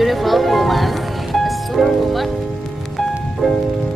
beautiful woman, a super woman.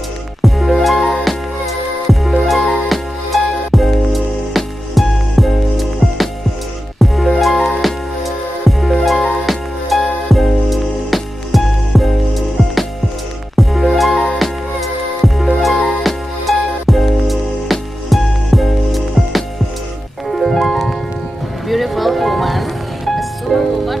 beautiful woman, a super woman.